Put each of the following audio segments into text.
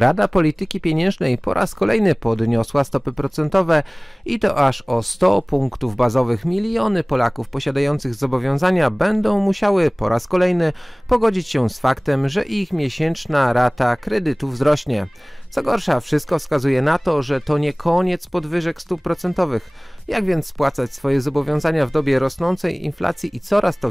Rada Polityki Pieniężnej po raz kolejny podniosła stopy procentowe i to aż o 100 punktów bazowych. Miliony Polaków posiadających zobowiązania będą musiały po raz kolejny pogodzić się z faktem, że ich miesięczna rata kredytu wzrośnie. Co gorsza, wszystko wskazuje na to, że to nie koniec podwyżek stóp procentowych. Jak więc spłacać swoje zobowiązania w dobie rosnącej inflacji i coraz to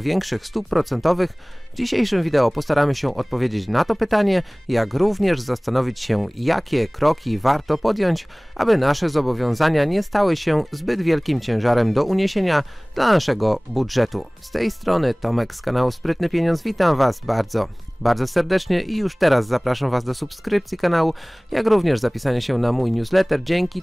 większych stóp procentowych? W dzisiejszym wideo postaramy się odpowiedzieć na to pytanie, jak również zastanowić się, jakie kroki warto podjąć, aby nasze zobowiązania nie stały się zbyt wielkim ciężarem do uniesienia dla naszego budżetu. Z tej strony Tomek z kanału Sprytny Pieniądz, witam Was bardzo bardzo serdecznie i już teraz zapraszam Was do subskrypcji kanału, jak również zapisania się na mój newsletter, dzięki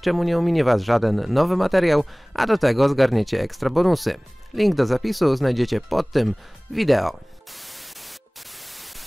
czemu nie ominie Was żaden nowy materiał, a do tego zgarniecie ekstra bonusy. Link do zapisu znajdziecie pod tym wideo.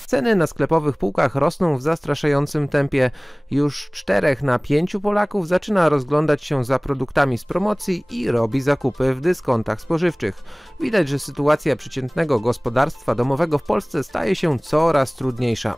Ceny na sklepowych półkach rosną w zastraszającym tempie. Już 4 na 5 Polaków zaczyna rozglądać się za produktami z promocji i robi zakupy w dyskontach spożywczych. Widać, że sytuacja przeciętnego gospodarstwa domowego w Polsce staje się coraz trudniejsza.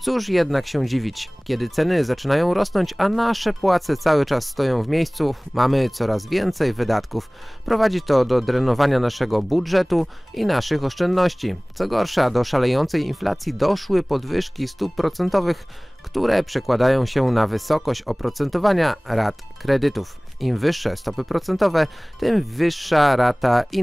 Cóż jednak się dziwić, kiedy ceny zaczynają rosnąć, a nasze płace cały czas stoją w miejscu, mamy coraz więcej wydatków. Prowadzi to do drenowania naszego budżetu i naszych oszczędności. Co gorsza, do szalejącej inflacji doszły podwyżki stóp procentowych, które przekładają się na wysokość oprocentowania rat kredytów. Im wyższe stopy procentowe, tym wyższa rata i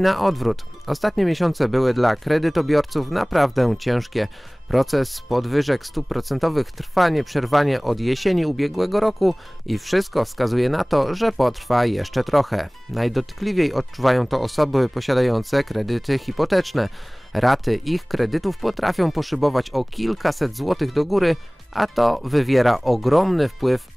na odwrót. Ostatnie miesiące były dla kredytobiorców naprawdę ciężkie. Proces podwyżek stóp procentowych trwa nieprzerwanie od jesieni ubiegłego roku i wszystko wskazuje na to, że potrwa jeszcze trochę. Najdotkliwiej odczuwają to osoby posiadające kredyty hipoteczne. Raty ich kredytów potrafią poszybować o kilkaset złotych do góry, a to wywiera ogromny wpływ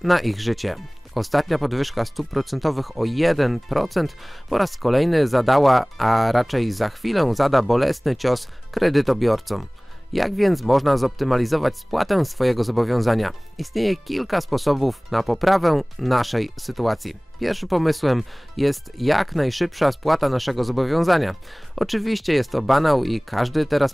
na ich życie. Ostatnia podwyżka stóp procentowych o 1% po raz kolejny zadała, a raczej za chwilę zada bolesny cios kredytobiorcom. Jak więc można zoptymalizować spłatę swojego zobowiązania? Istnieje kilka sposobów na poprawę naszej sytuacji. Pierwszym pomysłem jest jak najszybsza spłata naszego zobowiązania. Oczywiście jest to banał i każdy teraz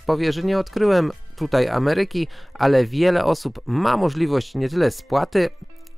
powie, że nie odkryłem tutaj Ameryki, ale wiele osób ma możliwość nie tyle spłaty,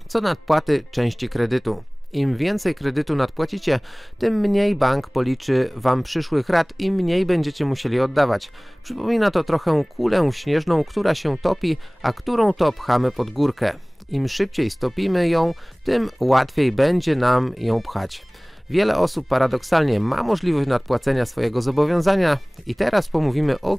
co nadpłaty części kredytu. Im więcej kredytu nadpłacicie, tym mniej bank policzy wam przyszłych rat i mniej będziecie musieli oddawać. Przypomina to trochę kulę śnieżną, która się topi, a którą to pchamy pod górkę. Im szybciej stopimy ją, tym łatwiej będzie nam ją pchać. Wiele osób paradoksalnie ma możliwość nadpłacenia swojego zobowiązania i teraz pomówimy o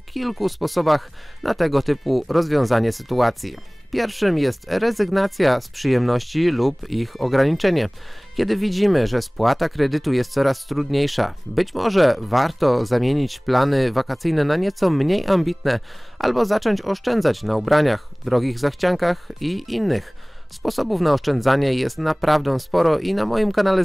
kilku sposobach na tego typu rozwiązanie sytuacji. Pierwszym jest rezygnacja z przyjemności lub ich ograniczenie. Kiedy widzimy, że spłata kredytu jest coraz trudniejsza, być może warto zamienić plany wakacyjne na nieco mniej ambitne albo zacząć oszczędzać na ubraniach, drogich zachciankach i innych. Sposobów na oszczędzanie jest naprawdę sporo i na moim kanale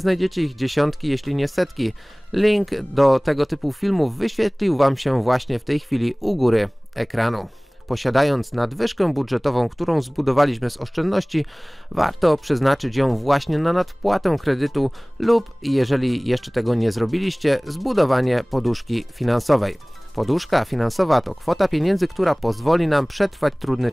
znajdziecie ich dziesiątki, jeśli nie setki. Link do tego typu filmów wyświetlił Wam się właśnie w tej chwili u góry ekranu. Posiadając nadwyżkę budżetową, którą zbudowaliśmy z oszczędności, warto przeznaczyć ją właśnie na nadpłatę kredytu lub, jeżeli jeszcze tego nie zrobiliście, zbudowanie poduszki finansowej. Poduszka finansowa to kwota pieniędzy, która pozwoli nam przetrwać trudny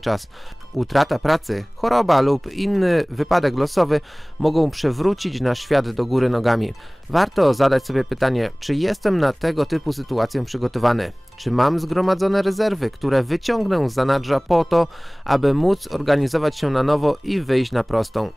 czas. Utrata pracy, choroba lub inny wypadek losowy mogą przewrócić nasz świat do góry nogami. Warto zadać sobie pytanie, czy jestem na tego typu sytuację przygotowany? Czy mam zgromadzone rezerwy, które wyciągnę z zanadrza po to, aby móc organizować się na nowo i wyjść na prostą?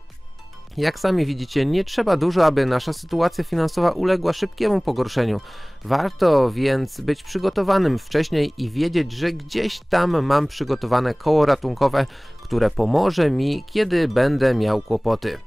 Jak sami widzicie, nie trzeba dużo, aby nasza sytuacja finansowa uległa szybkiemu pogorszeniu. Warto więc być przygotowanym wcześniej i wiedzieć, że gdzieś tam mam przygotowane koło ratunkowe, które pomoże mi, kiedy będę miał kłopoty.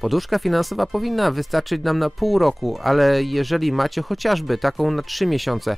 Poduszka finansowa powinna wystarczyć nam na pół roku, ale jeżeli macie chociażby taką na 3 miesiące,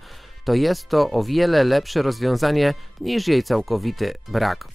to jest to o wiele lepsze rozwiązanie niż jej całkowity brak.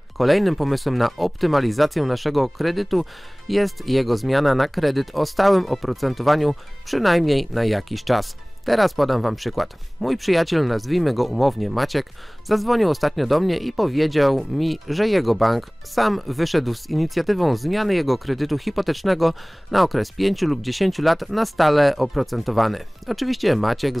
Kolejnym pomysłem na optymalizację naszego kredytu jest jego zmiana na kredyt o stałym oprocentowaniu przynajmniej na jakiś czas. Teraz podam Wam przykład. Mój przyjaciel, nazwijmy go umownie Maciek, zadzwonił ostatnio do mnie i powiedział mi, że jego bank sam wyszedł z inicjatywą zmiany jego kredytu hipotecznego na okres 5 lub 10 lat na stale oprocentowany. Oczywiście Maciek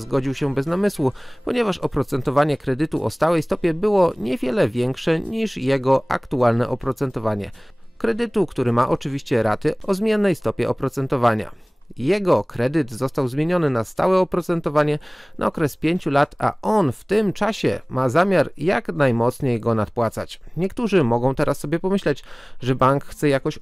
zgodził się bez namysłu, ponieważ oprocentowanie kredytu o stałej stopie było niewiele większe niż jego aktualne oprocentowanie. kredytu, który ma oczywiście raty o zmiennej stopie oprocentowania. Jego kredyt został zmieniony na stałe oprocentowanie na okres 5 lat, a on w tym czasie ma zamiar jak najmocniej go nadpłacać. Niektórzy mogą teraz sobie pomyśleć, że bank chce jakoś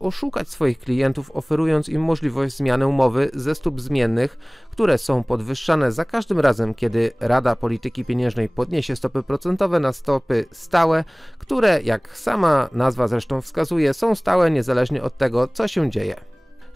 oszukać swoich klientów, oferując im możliwość zmiany umowy ze stóp zmiennych, które są podwyższane za każdym razem, kiedy Rada Polityki Pieniężnej podniesie stopy procentowe na stopy stałe, które, jak sama nazwa zresztą wskazuje, są stałe niezależnie od tego, co się dzieje.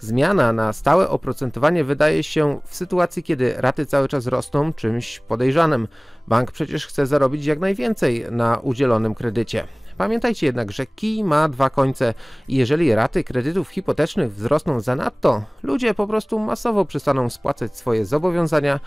Zmiana na stałe oprocentowanie wydaje się w sytuacji, kiedy raty cały czas rosną czymś podejrzanym. Bank przecież chce zarobić jak najwięcej na udzielonym kredycie. Pamiętajcie jednak, że kij ma dwa końce i jeżeli raty kredytów hipotecznych wzrosną zanadto, ludzie po prostu masowo przestaną spłacać swoje zobowiązania,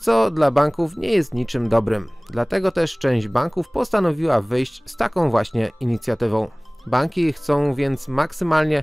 co dla banków nie jest niczym dobrym. Dlatego też część banków postanowiła wyjść z taką właśnie inicjatywą. Banki chcą więc maksymalnie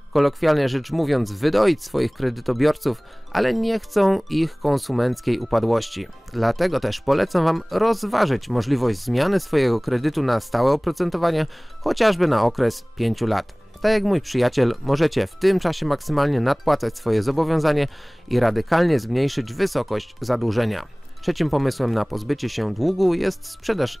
kolokwialnie rzecz mówiąc, wydoić swoich kredytobiorców, ale nie chcą ich konsumenckiej upadłości. Dlatego też polecam Wam rozważyć możliwość zmiany swojego kredytu na stałe oprocentowanie, chociażby na okres 5 lat. Tak jak mój przyjaciel, możecie w tym czasie maksymalnie nadpłacać swoje zobowiązanie i radykalnie zmniejszyć wysokość zadłużenia. Trzecim pomysłem na pozbycie się długu jest sprzedaż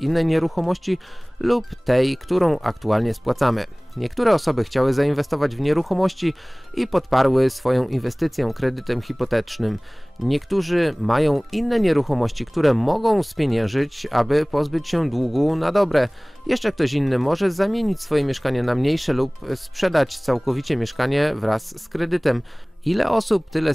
innej nieruchomości lub tej, którą aktualnie spłacamy. Niektóre osoby chciały zainwestować w nieruchomości i podparły swoją inwestycję kredytem hipotecznym. Niektórzy mają inne nieruchomości, które mogą spieniężyć, aby pozbyć się długu na dobre. Jeszcze ktoś inny może zamienić swoje mieszkanie na mniejsze lub sprzedać całkowicie mieszkanie wraz z kredytem. Ile osób, tyle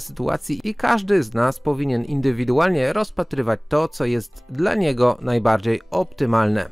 sytuacji i każdy z nas powinien indywidualnie rozpatrywać to, co jest dla niego najbardziej optymalne.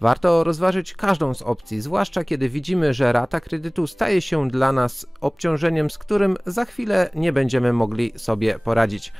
Warto rozważyć każdą z opcji, zwłaszcza kiedy widzimy, że rata kredytu staje się dla nas obciążeniem, z którym za chwilę nie będziemy mogli sobie poradzić.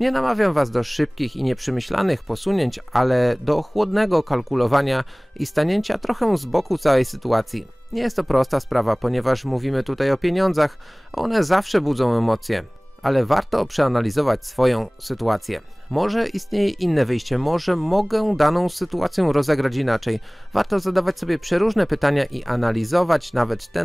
Nie namawiam Was do szybkich i nieprzemyślanych posunięć, ale do chłodnego kalkulowania i stanięcia trochę z boku całej sytuacji. Nie jest to prosta sprawa, ponieważ mówimy tutaj o pieniądzach, one zawsze budzą emocje, ale warto przeanalizować swoją sytuację. Może istnieje inne wyjście, może mogę daną sytuację rozegrać inaczej. Warto zadawać sobie przeróżne pytania i analizować nawet te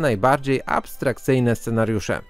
najbardziej abstrakcyjne scenariusze.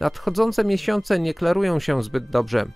Nadchodzące miesiące nie klarują się zbyt dobrze.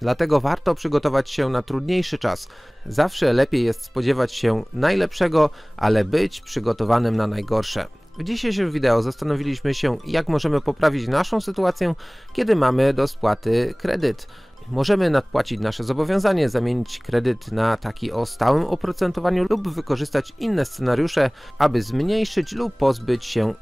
Dlatego warto przygotować się na trudniejszy czas. Zawsze lepiej jest spodziewać się najlepszego, ale być przygotowanym na najgorsze. W dzisiejszym wideo zastanowiliśmy się, jak możemy poprawić naszą sytuację, kiedy mamy do spłaty kredyt. Możemy nadpłacić nasze zobowiązanie, zamienić kredyt na taki o stałym oprocentowaniu lub wykorzystać inne scenariusze, aby zmniejszyć lub pozbyć się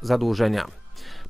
zadłużenia.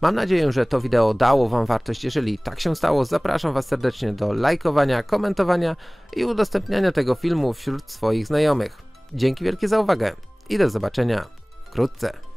Mam nadzieję, że to wideo dało Wam wartość. Jeżeli tak się stało, zapraszam Was serdecznie do lajkowania, komentowania i udostępniania tego filmu wśród swoich znajomych. Dzięki wielkie za uwagę i do zobaczenia wkrótce.